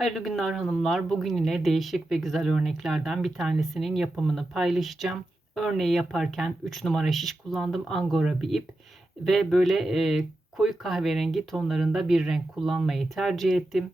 Hayırlı günler hanımlar. Bugün yine değişik ve güzel örneklerden bir tanesinin yapımını paylaşacağım. Örneği yaparken 3 numara şiş kullandım. Angora bir ip ve böyle e, koyu kahverengi tonlarında bir renk kullanmayı tercih ettim.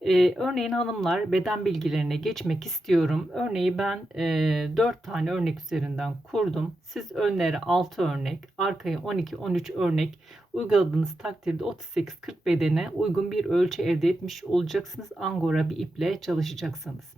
Ee, örneğin hanımlar beden bilgilerine geçmek istiyorum. Örneği ben e, 4 tane örnek üzerinden kurdum. Siz önleri 6 örnek, arkaya 12-13 örnek uyguladığınız takdirde 38-40 bedene uygun bir ölçü elde etmiş olacaksınız. Angora bir iple çalışacaksınız.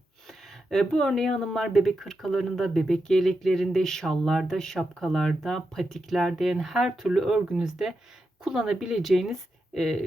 Bu örneği hanımlar bebek hırkalarında, bebek yeleklerinde, şallarda, şapkalarda, patiklerde yani her türlü örgünüzde kullanabileceğiniz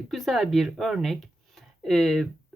güzel bir örnek.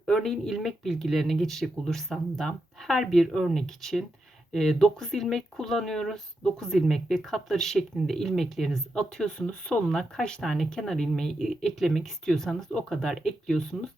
Örneğin ilmek bilgilerine geçecek olursam da her bir örnek için 9 e, ilmek kullanıyoruz. 9 ilmek ve katları şeklinde ilmeklerinizi atıyorsunuz. Sonuna kaç tane kenar ilmeği eklemek istiyorsanız o kadar ekliyorsunuz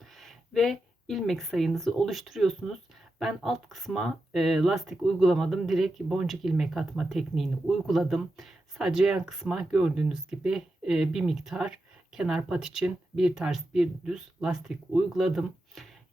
ve ilmek sayınızı oluşturuyorsunuz. Ben alt kısma e, lastik uygulamadım. Direkt boncuk ilmek atma tekniğini uyguladım. Sadece yan kısma gördüğünüz gibi e, bir miktar kenar pat için bir ters bir düz lastik uyguladım.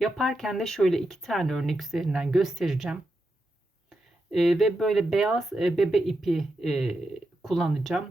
Yaparken de şöyle iki tane örnek üzerinden göstereceğim. E, ve böyle beyaz e, bebe ipi e, kullanacağım.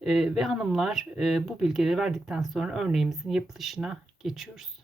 E, ve hanımlar e, bu bilgileri verdikten sonra örneğimizin yapılışına geçiyoruz.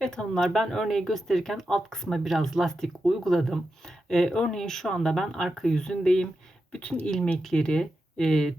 Evet hanımlar ben örneği gösterirken alt kısma biraz lastik uyguladım. E, örneğin şu anda ben arka yüzündeyim. Bütün ilmekleri e,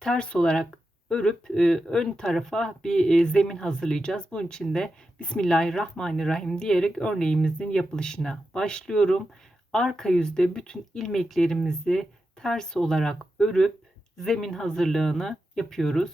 ters olarak örüp e, ön tarafa bir e, zemin hazırlayacağız. Bunun için de Bismillahirrahmanirrahim diyerek örneğimizin yapılışına başlıyorum. Arka yüzde bütün ilmeklerimizi ters olarak örüp zemin hazırlığını yapıyoruz.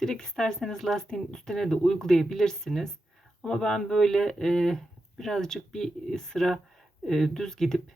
Direkt isterseniz lastiğin üstüne de uygulayabilirsiniz. Ama ben böyle e, birazcık bir sıra düz gidip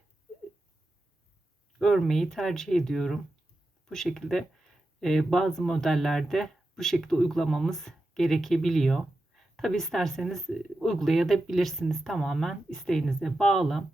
örmeyi tercih ediyorum. Bu şekilde e, bazı modellerde bu şekilde uygulamamız gerekebiliyor. Tabi isterseniz e, uygulayabilirsiniz tamamen isteğinize bağlı.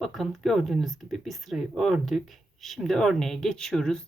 Bakın gördüğünüz gibi bir sırayı ördük. Şimdi örneğe geçiyoruz.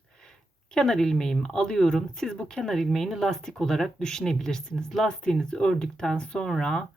Kenar ilmeğimi alıyorum. Siz bu kenar ilmeğini lastik olarak düşünebilirsiniz. Lastiğinizi ördükten sonra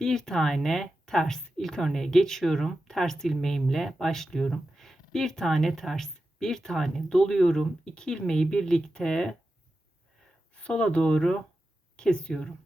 bir tane ters ilk örneğe geçiyorum. Ters ilmeğimle başlıyorum. Bir tane ters bir tane doluyorum. İki ilmeği birlikte sola doğru kesiyorum.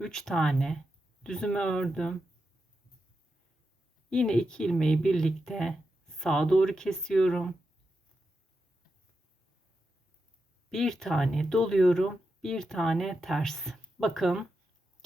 Üç tane düzümü ördüm. Yine iki ilmeği birlikte sağa doğru kesiyorum. Bir tane doluyorum. Bir tane ters. Bakın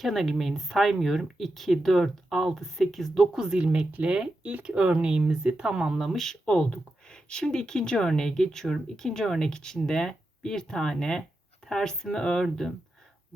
kenar ilmeğini saymıyorum. 2, 4, 6, 8, 9 ilmekle ilk örneğimizi tamamlamış olduk. Şimdi ikinci örneğe geçiyorum. İkinci örnek içinde bir tane tersimi ördüm.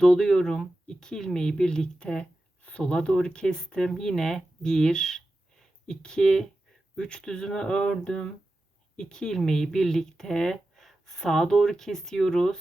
Doluyorum. 2 ilmeği birlikte sola doğru kestim. Yine 1, 2, 3 düzümü ördüm. 2 ilmeği birlikte sağa doğru kesiyoruz.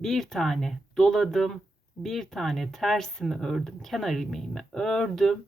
Bir tane doladım bir tane tersimi ördüm. Kenar ilmeğimi ördüm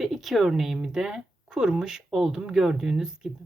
ve iki örneğimi de kurmuş oldum gördüğünüz gibi.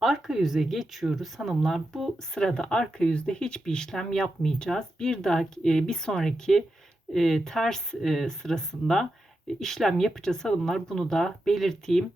Arka yüze geçiyoruz hanımlar. Bu sırada arka yüzde hiçbir işlem yapmayacağız. Bir dahaki e, bir sonraki e, ters e, sırasında işlem yapacağız hanımlar. Bunu da belirteyim.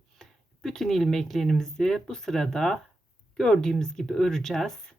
Bütün ilmeklerimizi bu sırada gördüğümüz gibi öreceğiz.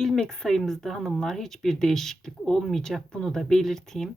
İlmek sayımızda hanımlar hiçbir değişiklik olmayacak. Bunu da belirteyim.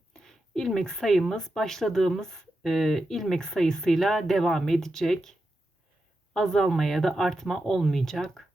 İlmek sayımız başladığımız e, ilmek sayısıyla devam edecek. Azalmaya da artma olmayacak.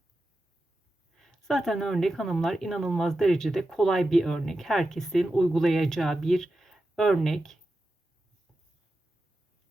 Zaten örnek hanımlar inanılmaz derecede kolay bir örnek. Herkesin uygulayacağı bir örnek.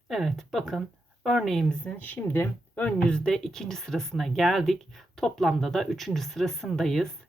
Evet bakın örneğimizin şimdi ön yüzde ikinci sırasına geldik. Toplamda da üçüncü sırasındayız.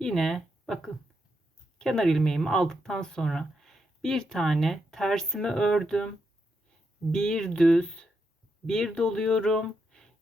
Yine bakın kenar ilmeğimi aldıktan sonra bir tane tersimi ördüm. Bir düz, bir doluyorum.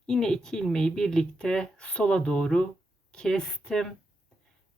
Yine iki ilmeği birlikte sola doğru kestim.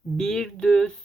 Bir düz,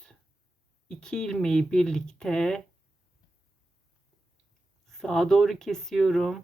iki ilmeği birlikte sağa doğru kesiyorum.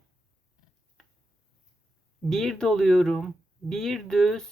Bir doluyorum. Bir düz,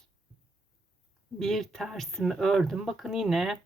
bir tersimi ördüm. Bakın yine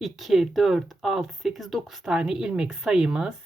2, 4, 6, 8, 9 tane ilmek sayımız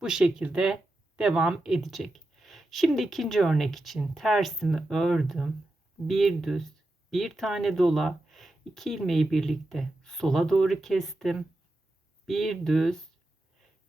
bu şekilde devam edecek. Şimdi ikinci örnek için tersimi ördüm. Bir düz, bir tane dola, iki ilmeği birlikte sola doğru kestim. Bir düz,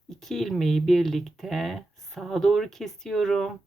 iki ilmeği birlikte sağa doğru kesiyorum.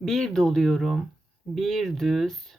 Bir doluyorum. Bir düz,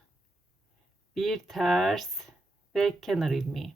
bir ters ve kenar ilmeği.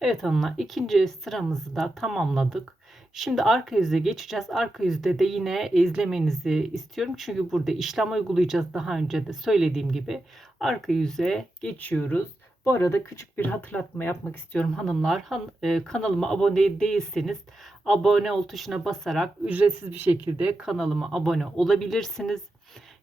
Evet hanımlar ikinci sıramızı da tamamladık. Şimdi arka yüze geçeceğiz. Arka yüzde de yine izlemenizi istiyorum. Çünkü burada işlem uygulayacağız daha önce de söylediğim gibi. Arka yüze geçiyoruz. Bu arada küçük bir hatırlatma yapmak istiyorum hanımlar. Han, e, kanalıma abone değilseniz abone ol tuşuna basarak ücretsiz bir şekilde kanalıma abone olabilirsiniz.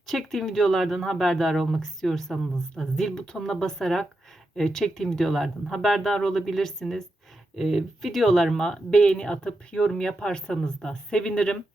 Çektiğim videolardan haberdar olmak istiyorsanız da zil butonuna basarak e, çektiğim videolardan haberdar olabilirsiniz. E, videolarıma beğeni atıp yorum yaparsanız da sevinirim.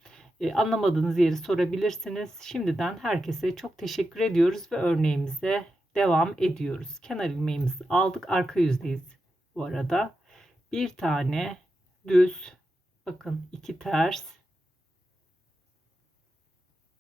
E, anlamadığınız yeri sorabilirsiniz. Şimdiden herkese çok teşekkür ediyoruz ve örneğimize devam ediyoruz. Kenar ilmeğimizi aldık. Arka yüzdeyiz bu arada. Bir tane düz bakın iki ters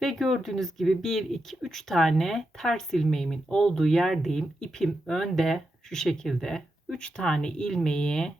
ve gördüğünüz gibi 1 2 3 tane ters ilmeğimin olduğu yerdeyim. İpim önde şu şekilde 3 tane ilmeği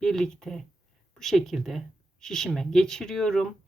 birlikte bu şekilde şişime geçiriyorum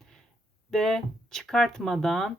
ve çıkartmadan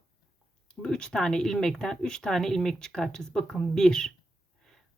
bu 3 tane ilmekten 3 tane ilmek çıkartacağız. Bakın 1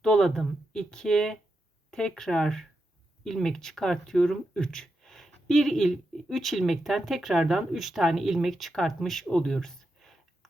doladım 2 tekrar ilmek çıkartıyorum 3 bir il 3 ilmekten tekrardan 3 tane ilmek çıkartmış oluyoruz.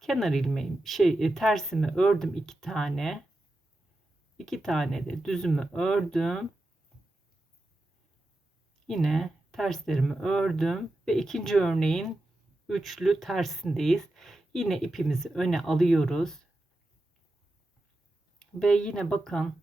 Kenar ilmeğim şey e, tersimi ördüm 2 tane. 2 tane de düzümü ördüm. Yine terslerimi ördüm ve ikinci örneğin üçlü tersindeyiz. Yine ipimizi öne alıyoruz. Ve yine bakın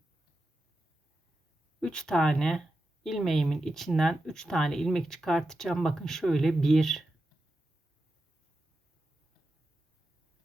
3 tane ilmeğimin içinden 3 tane ilmek çıkartacağım. Bakın şöyle 1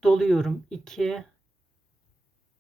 doluyorum 2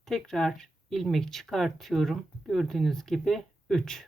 tekrar ilmek çıkartıyorum. Gördüğünüz gibi 3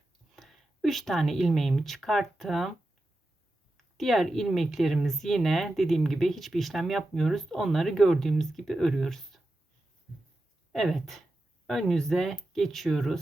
3 tane ilmeğimi çıkarttım. Diğer ilmeklerimiz yine dediğim gibi hiçbir işlem yapmıyoruz. Onları gördüğümüz gibi örüyoruz. Evet. Ön geçiyoruz.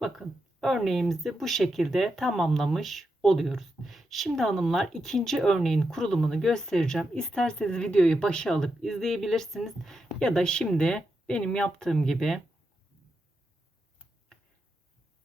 Bakın örneğimizi bu şekilde tamamlamış oluyoruz. Şimdi hanımlar ikinci örneğin kurulumunu göstereceğim. İsterseniz videoyu başa alıp izleyebilirsiniz. Ya da şimdi benim yaptığım gibi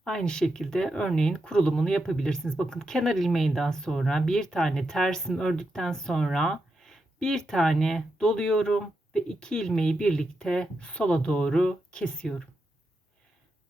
Aynı şekilde örneğin kurulumunu yapabilirsiniz. Bakın kenar ilmeğinden sonra bir tane tersim ördükten sonra bir tane doluyorum ve iki ilmeği birlikte sola doğru kesiyorum.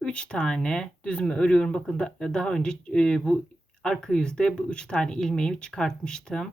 3 tane düzümü örüyorum. Bakın da, daha önce e, bu arka yüzde bu 3 tane ilmeği çıkartmıştım.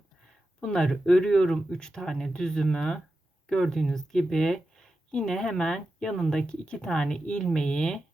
Bunları örüyorum 3 tane düzümü. Gördüğünüz gibi yine hemen yanındaki 2 tane ilmeği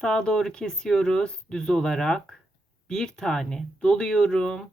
sağa doğru kesiyoruz düz olarak. Bir tane doluyorum.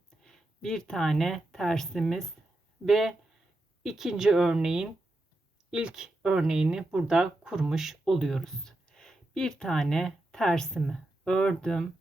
Bir tane tersimiz ve ikinci örneğin ilk örneğini burada kurmuş oluyoruz. Bir tane tersimi ördüm.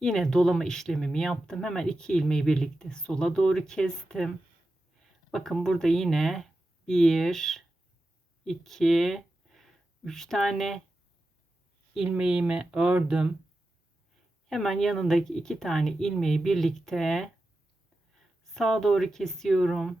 Yine dolama işlemimi yaptım. Hemen iki ilmeği birlikte sola doğru kestim. Bakın burada yine bir, iki, üç tane ilmeğimi ördüm. Hemen yanındaki iki tane ilmeği birlikte sağa doğru kesiyorum.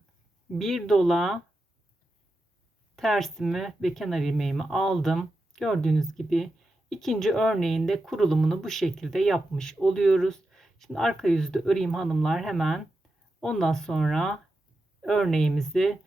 Bir dola tersimi ve kenar ilmeğimi aldım. Gördüğünüz gibi ikinci örneğinde kurulumunu bu şekilde yapmış oluyoruz. Şimdi arka yüzde öreyim hanımlar hemen. Ondan sonra örneğimizi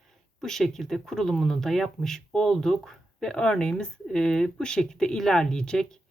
bu şekilde kurulumunu da yapmış olduk ve örneğimiz e, bu şekilde ilerleyecek.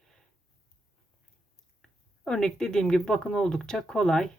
Örnek dediğim gibi bakın oldukça kolay.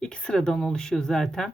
İki sıradan oluşuyor zaten.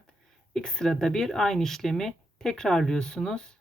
İki sırada bir aynı işlemi tekrarlıyorsunuz.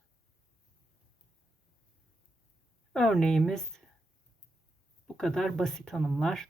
Örneğimiz bu kadar basit hanımlar.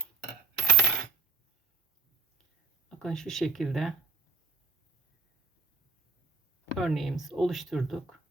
Bakın şu şekilde örneğimizi oluşturduk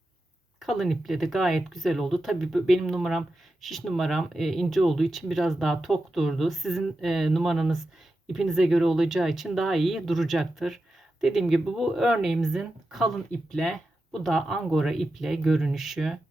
kalın iple de gayet güzel oldu. Tabii benim numaram şiş numaram e, ince olduğu için biraz daha tok durdu. Sizin e, numaranız ipinize göre olacağı için daha iyi duracaktır. Dediğim gibi bu örneğimizin kalın iple bu da angora iple görünüşü.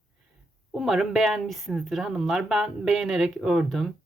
Umarım beğenmişsinizdir hanımlar. Ben beğenerek ördüm.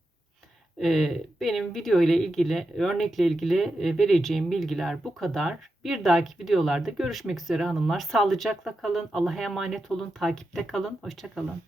Ee, Benim video ile ilgili, örnekle ilgili e, vereceğim bilgiler bu kadar. Bir dahaki videolarda görüşmek üzere hanımlar. Sağlıcakla kalın. Allah'a emanet olun. Takipte kalın. Hoşça kalın.